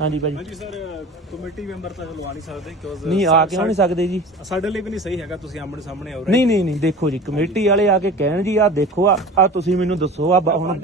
ਹਾਂਜੀ ਭਾਜੀ। ਹਾਂਜੀ ਸਰ ਕਮੇਟੀ ਮੈਂਬਰ ਤਾਂ ਲਵਾ ਨਹੀਂ ਸਕਦੇ ਕਿਉਂਕਿ ਨਹੀਂ ਆ ਕਿਉਂ ਨਹੀਂ ਸਕਦੇ ਜੀ? ਸਾਡੇ ਲਈ ਵੀ ਨਹੀਂ ਸਹੀ ਹੈਗਾ ਤੁਸੀਂ ਆਮਣੇ ਸਾਹਮਣੇ ਆਓ ਨਹੀਂ ਨਹੀਂ ਨਹੀਂ ਦੇਖੋ ਜੀ ਕਮੇਟੀ ਵਾਲੇ ਆ ਕੇ ਕਹਿਣ ਜੀ ਆ ਦੇਖੋ ਆ ਆ ਤੁਸੀਂ ਮੈਨੂੰ ਦੱਸੋ ਆ ਹੁਣ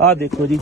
ਆ ਦੇਖੋ ਜੀ।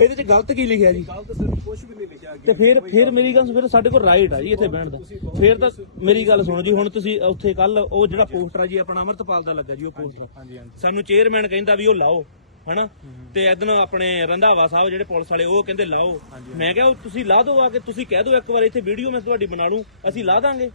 ਇਹਦੇ ਚ ਗਲਤ ਕੀ ਲਿਖਿਆ ਜੀ? ਗੱਲ ਤਾਂ ਸਰ ਕੁਝ ਵੀ ਨਹੀਂ ਲਿਖਿਆ ਤੇ ਫਿਰ ਫਿਰ ਮੇਰੀ ਗੱਲ ਸੁਣੋ, ਫਿਰ ਸਾਡੇ ਕੋਲ ਰਾਈਟ ਆ ਜੀ ਇੱਥੇ ਬਹਿਣ ਦਾ। ਫਿਰ ਤਾਂ ਮੇਰੀ ਗੱਲ ਸੁਣੋ ਜੀ ਹੁਣ ਤੁਸੀਂ ਉੱਥੇ ਕੱਲ ਉਹ ਜਿਹੜਾ ਪੋਸਟਰ ਆ ਜੀ ਆਪਣਾ ਅਮਰਤਪਾਲ ਦਾ ਲੱਗਾ ਜੀ ਉਹ ਪੋਸਟਰ। ਹਾਂਜੀ ਹਾਂਜੀ। ਸਾਨੂੰ ਚੇਅਰਮੈਨ ਕਹਿੰਦਾ ਵੀ ਉਹ ਲਾਓ। ਹਨਾ? ਤੇ ਇਦਨ ਆਪਣੇ ਰੰਧਾਵਾ ਸਾਹਿਬ ਜਿਹੜੇ ਪੁਲਿਸ ਵਾਲੇ ਉਹ ਕਹਿੰਦੇ ਲਾਓ। ਮੈਂ ਕਿਹਾ ਉਹ ਤੁਸੀਂ ਲਾ ਦਿਓ ਆ ਕੇ ਤੁਸੀਂ ਕਹਿ ਦਿਓ ਇੱਕ ਵਾਰ ਇੱਥੇ ਵੀਡੀਓ ਮੈਂ ਤੁਹਾਡੀ ਬਣਾ ਲੂੰ ਅਸੀਂ ਲਾ ਦਾਂਗੇ।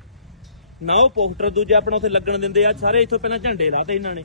ਨਾ ਉਹ ਪੋਸਟਰ ਦੂਜਾ ਆਪਣਾ ਉੱਥੇ ਲੱਗਣ ਦਿੰਦੇ ਆ ਸਾਰੇ ਇੱਥੋਂ ਪਹਿਲਾਂ ਝੰਡੇ ਲਾਤੇ ਇਹਨਾਂ ਨੇ।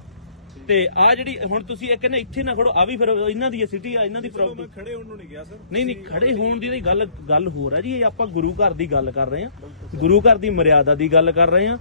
ਤੇ ਆ ਜਿਹੜੀ ਹੁਣ ਤੁਸੀਂ ਇਹ ਕਹਿੰਦੇ ਇੱਥੇ ਨਾ ਖੜੋ ਆ ਵੀ ਫਿਰ ਇਹਨਾਂ ਦੀ ਸਿਟੀ ਆ ਇਹਨਾਂ ਦੀ ਪ੍ਰੋਪਰਟੀ ਖੜੇ ਹੋਣ ਨੂੰ ਨਹੀਂ ਗਿਆ ਸਰ ਨਹੀਂ ਨਹੀਂ ਖੜੇ ਹੋਣ ਦੀ ਗੱਲ ਗੱਲ ਹੋਰ ਆ ਜੀ ਇਹ ਆਪਾਂ ਗੁਰੂ ਘਰ ਦੀ ਗੱਲ ਕਰ ਰਹੇ ਆ। ਗੁਰੂ ਘਰ ਦੀ ਮਰਿਆਦਾ ਦੀ ਗੱਲ ਕਰ ਰਹੇ ਆ।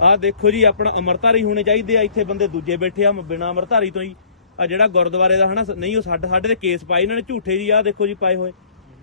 ਆਹ ਦੇਖੋ ਜੀ ਆਪਣਾ ਅਮਰਤਾਰੀ ਹੋਣੇ ਚਾਹੀਦੇ ਆ ਇੱਥੇ ਬੰਦੇ ਦੂਜੇ ਬੈਠੇ ਆ ਬਿਨਾ ਅਮਰਤਾਰੀ ਤੋਂ ਹੀ। ਆ ਜਿਹੜਾ ਗੁਰਦੁਆਰੇ ਦਾ ਹਨਾ ਨਹੀਂ ਉਹ ਸਾਡੇ ਸਾਡੇ ਤੇ ਕੇਸ ਪਾਏ ਇਹਨਾਂ ਨੇ ਝੂਠੇ ਜੀ ਆ ਦੇਖੋ ਜੀ ਪਾਏ ਹੋਏ।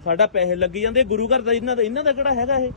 ਸਾਡਾ ਪੈਸੇ ਲੱਗੀ ਜਾਂਦੇ ਗੁਰੂ ਘਰ ਦਾ ਇਹਨਾਂ ਦਾ ਇਹਨਾਂ ਦਾ ਕਿਹੜਾ ਹੈਗਾ ਇਹ?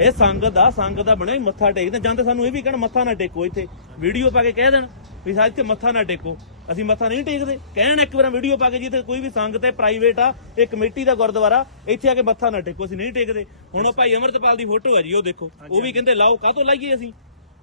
ਇਹ ਸੰਗਤ ਦਾ ਸੰਗਤ ਦਾ ਬਣਿਆ ਮੱਥਾ ਟੇਕਦੇ ਜਾਂ ਤਾਂ ਸਾਨੂੰ ਇਹ ਵੀ ਕਹਿਣ ਮੱਥਾ ਨਾ ਟੇਕੋ ਇੱਥੇ। ਵੀਡੀਓ ਪਾ ਕੇ ਕਹਿ ਦੇਣ ਵੀ ਸਾਡੇ ਇੱਥੇ ਮੱਥਾ ਨਾ ਟੇਕੋ। ਅਸੀਂ ਮੱਥਾ ਨਹੀਂ ਟੇਕਦੇ। ਕਹਿਣ ਇੱਕ ਵਾਰ ਵੀਡੀਓ ਪਾ ਕੇ ਜੀ ਇੱਥੇ ਕੋਈ ਵੀ ਸੰਗਤ ਹੈ ਪ੍ਰਾਈਵੇਟ ਆ ਇਹ ਕਮੇਟੀ ਦਾ ਗੁਰਦੁਆਰਾ ਇੱਥੇ ਆ ਕੇ ਮੱਥਾ ਨਾ ਟੇਕੋ ਅਸੀਂ ਨਹੀਂ ਟੇਕਦੇ। ਹੁਣ ਉਹ ਭਾਈ ਅਮਰਤਪਾਲ ਦੀ ਫੋਟੋ ਹੈ ਜੀ ਉਹ ਦੇਖੋ। ਉਹ ਵੀ ਕਹਿੰਦੇ ਲਾਓ ਕਾਹਤੋਂ ਲਾਈਏ ਅਸੀਂ?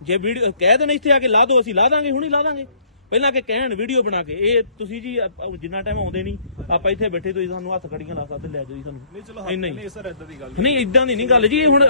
ਜੇ ਵੀਡੀਓ ਕਹਿ ਦੇਣ ਇੱਥੇ ਆ ਕੇ ਲਾ ਦਿਓ ਅਸੀਂ ਲਾ ਦਾਂਗੇ ਹੁਣੀ ਲਾ ਦਾਂਗੇ। ਪਹਿਲਾਂ ਕਿ ਕਹਿਣ ਵੀਡੀਓ ਬਣਾ ਕੇ ਇਹ ਤੁਸੀਂ ਜੀ ਜਿੰਨਾ ਟਾਈਮ ਆਉਂਦੇ ਨਹੀਂ ਆਪਾਂ ਇੱਥੇ ਬੈਠੇ ਤੁਸੀਂ ਸਾਨੂੰ ਹੱਥ ਖੜੀਆਂ ਲਾ ਸਕਦੇ ਲੈ ਜਾਓ ਜੀ ਸਾਨੂੰ। ਨਹੀਂ ਚਲੋ ਨਹੀਂ, ਸਰ ਇਦਾਂ ਦੀ ਗੱਲ ਨਹੀਂ। ਇਦਾਂ ਦੀ ਨਹੀਂ ਗੱਲ ਜੀ ਇਹ ਹੁਣ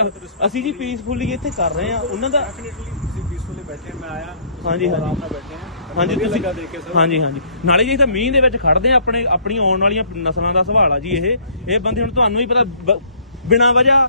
ਅਸੀਂ ਜੀ ਪੀਸਫੁਲੀ ਇੱਥੇ ਕਰ ਰਹੇ ਆ ਉਹਨਾਂ ਦਾ ਡੈਫੀਨਿਟਲੀ ਤੁਸੀਂ ਪੀਸਫੁਲੀ ਬੈਠੇ ਆ, ਮੈਂ ਆਇਆ ਤੁਸੀਂ ਹਾਂਜੀ, ਬਹੁਤ ਹਾਂਜੀ। ਆਰਾਮ ਨਾਲ ਬੈਠੇ ਆ ਹਾਂਜੀ ਵਧੀਆ ਤੁਸੀਂ ਲੱਗਾ ਦੇਖ ਕੇ ਸਰ। ਹਾਂਜੀ ਹਾਂਜੀ। ਨਾਲੇ ਜੀ ਤਾਂ ਮੀਂਹ ਦੇ ਵਿੱਚ ਖੜਦੇ ਆ ਆਪਣੇ ਆਪਣੀਆਂ ਆਉਣ ਵਾਲੀਆਂ ਨਸਲਾਂ ਦਾ ਸਵਾਲ ਆ ਜੀ ਇਹ। ਇਹ ਬੰਦੇ ਹੁਣ ਤੁਹਾਨੂੰ ਹੀ ਪਤਾ ਬਿਨਾਂ ਵਜ੍ਹਾ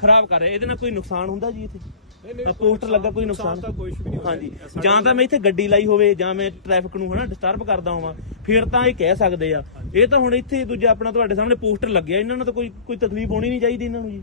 ਖਰਾਬ ਕਰ ਰਹੇ ਇਹਦੇ ਨਾਲ ਕੋਈ ਨੁਕਸਾਨ ਹੁੰਦਾ ਜੀ ਇੱਥੇ? ਪੋਸਟਰ ਲੱਗਾ ਕੋਈ ਨੁਕਸਾਨ ਤਾਂ ਕੁਝ ਵੀ ਨਹੀਂ ਹਾਂਜੀ। ਜਾਂ ਤਾਂ ਮੈਂ ਇੱਥੇ ਗੱਡੀ ਲਾਈ ਹੋਵੇ ਜਾਂ ਮੈਂ ਟ੍ਰੈਫਿਕ ਨੂੰ ਹਨਾ ਡਿਸਟਰਬ ਕਰਦਾ ਹਾਂ ਫਿਰ ਤਾਂ ਇਹ ਕਹਿ ਸਕਦੇ ਆ। ਇਹ ਤਾਂ ਹੁਣ ਇੱਥੇ ਦੂਜਾ ਆਪਣਾ ਤੁਹਾਡੇ ਸਾਹਮਣੇ ਪੋਸਟਰ ਲੱਗਿਆ ਇਹਨਾਂ ਨੂੰ ਤਾਂ ਕੋਈ ਕੋਈ ਤਕਲੀਫ ਹੋਣੀ ਨਹੀਂ ਚਾਹੀਦੀ ਇਹਨਾਂ ਨੂੰ ਜੀ।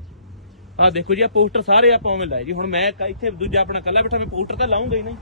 ਆਹ ਦੇਖੋ ਜੀ ਆ ਪੋਸਟਰ ਸਾਰੇ ਆਪਾਂ ਉਵੇਂ ਲਾਏ ਜੀ। ਹੁਣ ਮੈਂ ਇੱਥੇ ਦੂਜਾ ਆਪਣਾ ਕੱਲਾ ਬੈਠਾ ਮੈਂ ਪੋਸਟਰ ਤਾਂ ਲਾਉਂਗਾ ਹੀ ਨਹੀਂ।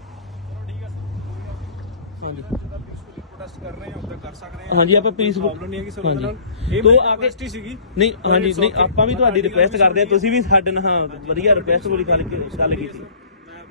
ਹਾਂਜੀ। ਜਿੱਦਾਂ ਪੀਸਫੁਲੀ ਪ੍ਰੋਟੈਸਟ ਕਰ ਰਹੇ ਆ ਉਦਾਂ ਕਰ ਸਕਦੇ ਆ। ਹਾਂਜੀ ਆਪਾਂ peaceful- ਪ੍ਰੋਬਲਮ ਨਹੀਂ ਹੈ ਕਿ ਸਰ ਨਾਲ। ਇਹ ਤੋ ਮੇਰੀ ਆ ਕੇ- request ਹੀ ਸੀਗੀ। ਨਹੀਂ ਹਾਂਜੀ ਨਹੀਂ. ਆਪਾਂ ਵੀ ਤੁਹਾਡੀ ਰਿਕੁਐਸਟ ਕਰਦੇ ਆ ਤੁਸੀਂ ਵੀ ਸਾਡੇ ਨਾਲ ਹਾਂ ਵਧੀਆ ਰਿਕੁਐਸਟ ਵਾਲੀ ਗੱਲ ਗੱਲ ਕੀਤੀ।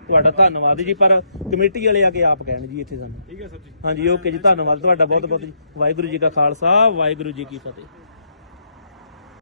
ਤੁਹਾਡਾ ਧੰਨਵਾਦ ਜੀ ਪਰ ਕਮੇਟੀ ਵਾਲੇ ਆ ਕੇ ਆਪ ਕਹਿਣ ਜੀ ਇੱਥੇ ਸਾਨੂੰ। ਠੀਕ ਹੈ ਸਰ ਜੀ। ਹਾਂਜੀ ਓਕੇ ਜੀ ਧੰਨਵਾਦ ਤੁਹਾਡਾ ਬਹੁਤ ਬਹੁਤ ਜੀ ਵਾਹਿਗੁਰੂ ਜੀ ਕਾ ਖਾਲਸਾ ਵਾਹਿਗੁਰੂ ਜੀ ਕੀ ਫਤਿਹ।